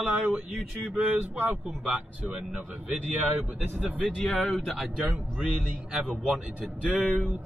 hello YouTubers, welcome back to another video, but this is a video that I don't really ever wanted to do.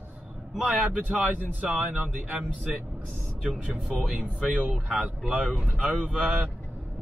My advertising sign on the M6 Junction 14 field has blown over.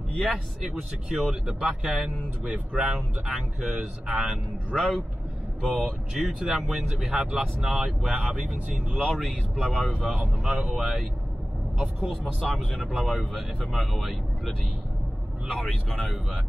Yes, it was secured at the back end with ground anchors and rope, but due to them winds that we had last night, where I've even seen lorries blow over on the motorway, of course my sign was going to blow over if a motorway bloody lorry's gone over.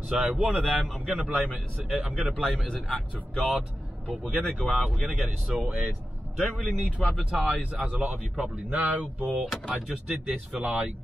So one of them, I'm going to blame it. I'm going to blame it as an act of God. But we're going to go out. We're going to get it sorted. Don't really need to advertise, as a lot of you probably know. But I just did this for like,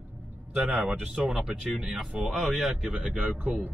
don't know. I just saw an opportunity. I thought, oh yeah, give it a go. Cool.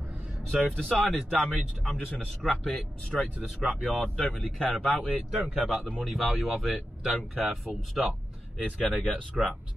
So if the sign is damaged, I'm just going to scrap it straight to the scrapyard. Don't really care about it. Don't care about the money value of it. Don't care. Full stop. It's going to get scrapped.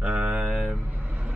Um,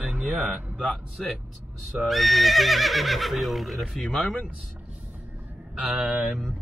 and yeah, that's it. So we'll be in the field in a few moments. Um,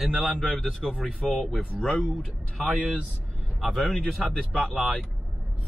in the Land Rover Discovery 4 with road tyres. I've only just had this back like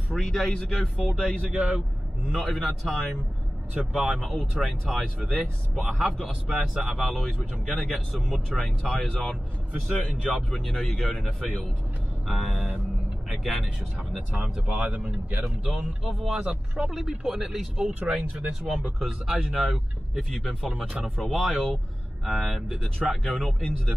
three days ago, four days ago. Not even had time to buy my all-terrain tyres for this, but I have got a spare set of alloys which I'm going to get some mud terrain tyres on for certain jobs when you know you're going in a field. Um, again, it's just having the time to buy them and get them done. Otherwise, I'd probably be putting at least all-terrains for this one because, as you know, if you've been following my channel for a while, um, the, the track going up into the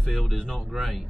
field is not great.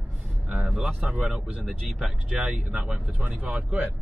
Um, the last time we went up was in the Jeep XJ and that went for 25 quid.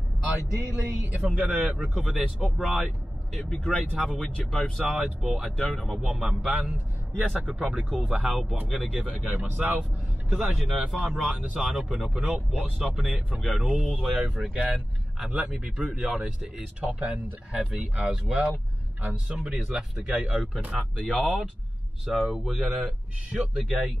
Ideally, if I'm going to recover this upright, it would be great to have a winch at both sides, but I don't, I'm a one-man band. Yes, I could probably call for help, but I'm going to give it a go myself. Because as you know, if I'm righting the sign up and up and up, what's stopping it from going all the way over again? And let me be brutally honest, it is top end heavy as well. And somebody has left the gate open at the yard. So we're gonna shut the gate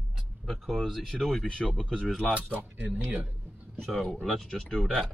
because it should always be shut because there is livestock in here. So let's just do that.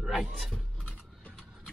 Right.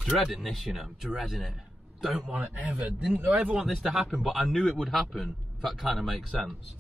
Dreading this, you know, dreading it don't want to ever, didn't ever want this to happen, but I knew it would happen. If that kind of makes sense.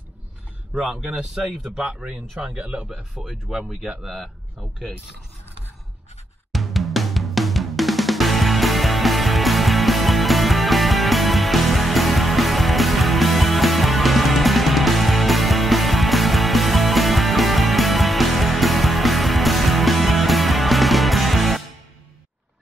Right, I'm going to save the battery and try and get a little bit of footage when we get there. Okay.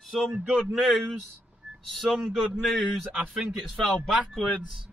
Some good news some good news. I think it's fell backwards,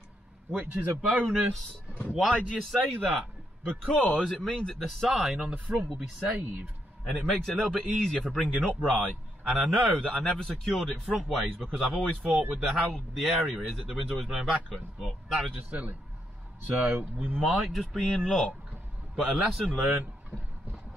which is a bonus. Why do you say that? Because it means that the sign on the front will be saved and it makes it a little bit easier for bringing upright. And I know that I never secured it front ways because I've always thought with the how the area is that the wind's always blowing backwards, but that was just silly. So we might just be in luck. But a lesson learned,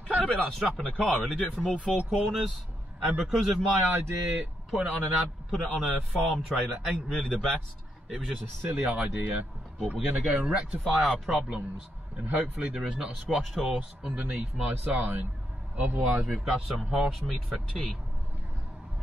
kind of a bit like strapping a car, really do it from all four corners. And because of my idea putting it on an ad, put it on a farm trailer ain't really the best. It was just a silly idea, but we're going to go and rectify our problems, and hopefully there is not a squashed horse underneath my sign. Otherwise, we've got some horse meat for tea.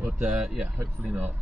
But uh, yeah, hopefully not.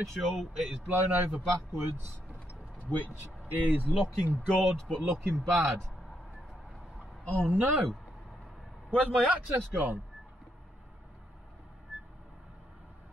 Official, it is blown over backwards, which is looking good, but looking bad. Oh no! Where's my access gone?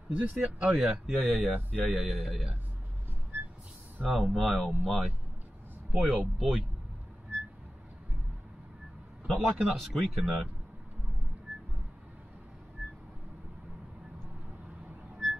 Is this the, oh yeah, yeah, yeah, yeah, yeah, yeah, yeah, yeah, yeah. Oh my, oh my. Boy, oh boy. Not liking that squeaking though.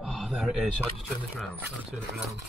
Oh, there it is. Shall I just turn this around? Shall I turn it around?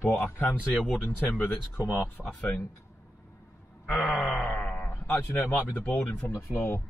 But I can see a wooden timber that's come off, I think. Ah, actually, no, it might be the boarding from the floor.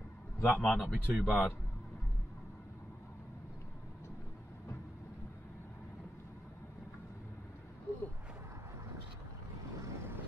That might not be too bad.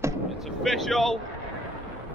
It's official.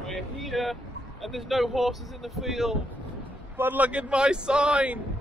We're here, and there's no horses in the field. But look at my sign.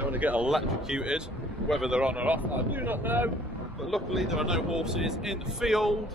Don't want to get electrocuted, whether they're on or off, I do not know. But luckily, there are no horses in the field.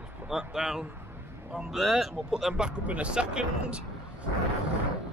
Just put that down on there, and we'll put them back up in a second.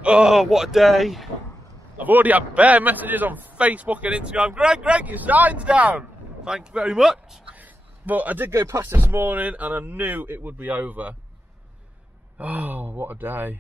Oh, what a day! I've already had bare messages on Facebook and Instagram. Greg, Greg, your sign's down. Thank you very much. But I did go past this morning and I knew it would be over. Oh, what a day.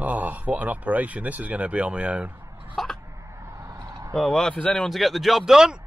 Oh, what an operation this is going to be on my own. oh, well, if there's anyone to get the job done,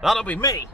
that'll be me.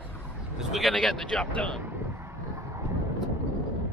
Because we're going to get the job done.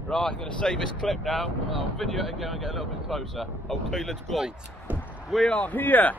Right, I'm going to save this clip now. I'll video it again and get a little bit closer. Okay, let's go. We are here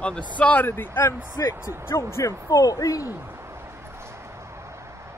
on the side of the M6 at junction 14.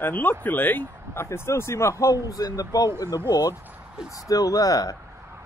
And luckily, I can still see my holes in the bolt in the wood. It's still there.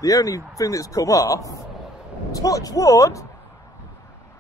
The only thing that's come off, touch wood,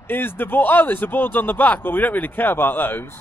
is the board. Oh, there's the boards on the back. Well, we don't really care about those.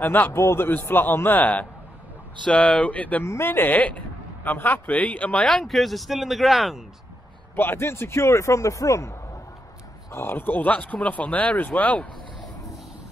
And that board that was flat on there. So, at the minute, I'm happy, and my anchors are still in the ground. But I didn't secure it from the front. Oh, look at all that's coming off on there as well.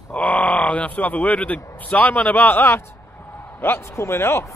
Oh, I'm going to have to have a word with the Simon about that. That's coming off.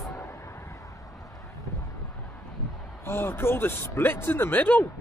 Oh, look at all the splits in the middle.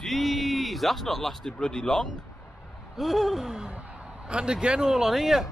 Jeez, that's not lasted bloody long. and again, all on here.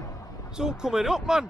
It's all coming up, man.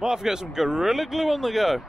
Might have to get some Gorilla Glue on the go.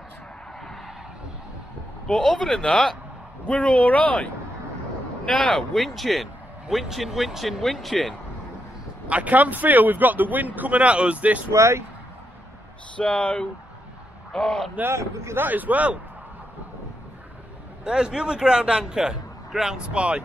But other than that, we're alright. Now, winching. Winching, winching, winching. I can feel we've got the wind coming at us this way. So, oh no, look at that as well. There's the other ground anchor, ground spike.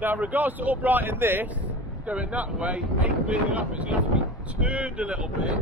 Now, in regards to uprighting this, going that way. It's going to to be turned a little bit.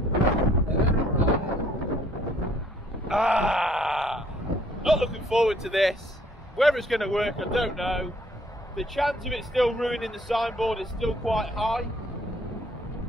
Ah, not looking forward to this. Whether it's going to work, I don't know. The chance of it still ruining the signboard is still quite high.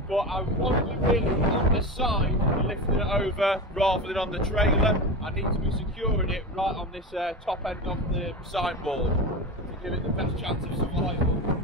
But I want to be on the side lifting it over rather than on the trailer. I need to be securing it right on this uh, top end of the signboard to give it the best chance of survival.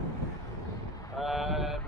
Um,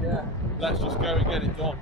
yeah, let's just go and get it done.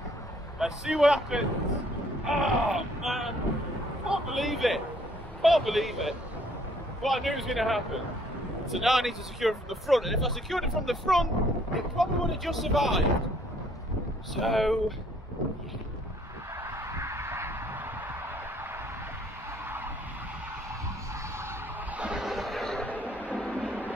Let's see what happens. Oh man, can't believe it. Can't believe it. What I knew was going to happen. So now I need to secure it from the front, and if I secured it from the front, it probably would have just survived. So, this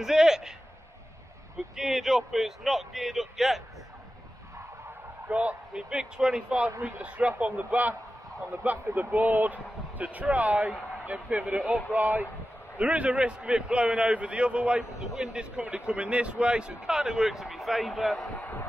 is it. We're geared up, it's not geared up yet. Got my big 25 metre strap on the back, on the back of the board to try and pivot it upright. There is a risk of it blowing over the other way, but the wind is currently coming this way, so it kind of works in my favour.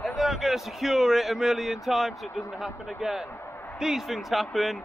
And then I'm going to secure it a million times so it doesn't happen again. These things happen.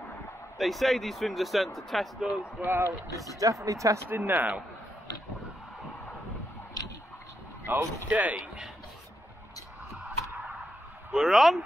They say these things are sent to test us. Well, this is definitely testing now. Okay. We're on.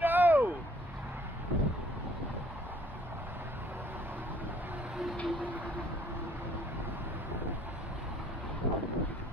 No!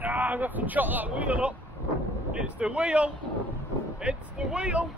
Ah, I have to chop that wheel up. It's the wheel. It's the wheel.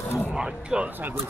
Oh my god, heavy.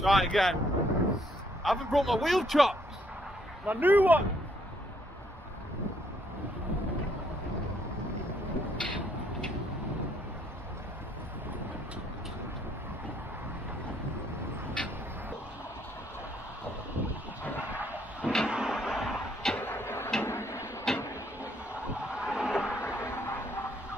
Try again. I haven't brought my wheel chocks. My new one.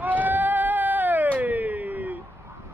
Hey!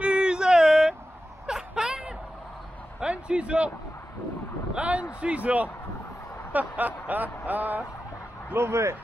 Easy! and she's up! And she's up! Love it!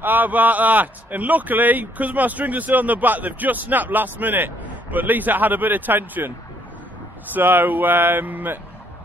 How about that? And luckily, because my strings are still on the back, they've just snapped last minute. But at least I had a bit of tension. So, um,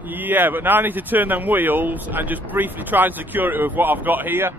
yeah, but now I need to turn them wheels and just briefly try and secure it with what I've got here.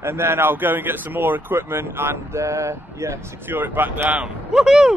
And then I'll go and get some more equipment and, uh, yeah, secure it back down. Woohoo!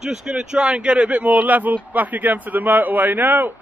Just going to try and get it a bit more level back again for the motorway now.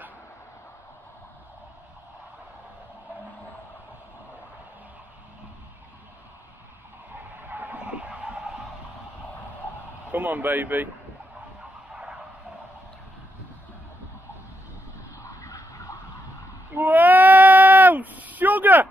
Come on, baby. Whoa! Sugar!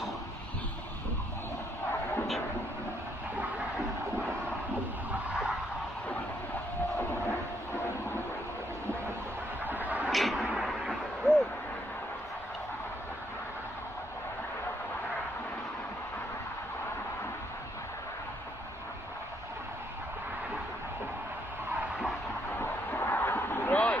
Right.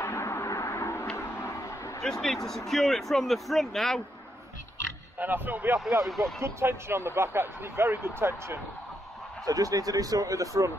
Just need to secure it from the front now. And I think we'll be happy that we've got good tension on the back actually, very good tension. So just need to do something with the front.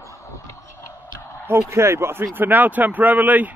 Okay, but I think for now, temporarily,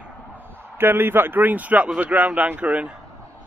gonna leave that green strap with a ground anchor in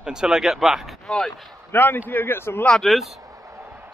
until I get back. Right, now I need to go get some ladders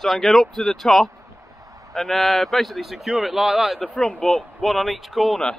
so I can get up to the top and uh, basically secure it like that at the front, but one on each corner.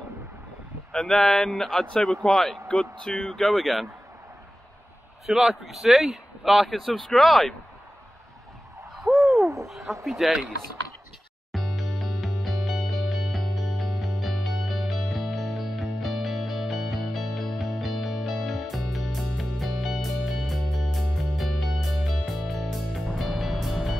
And then I'd say we're quite good to go again. If you like what you see, like and subscribe. Whew, happy days.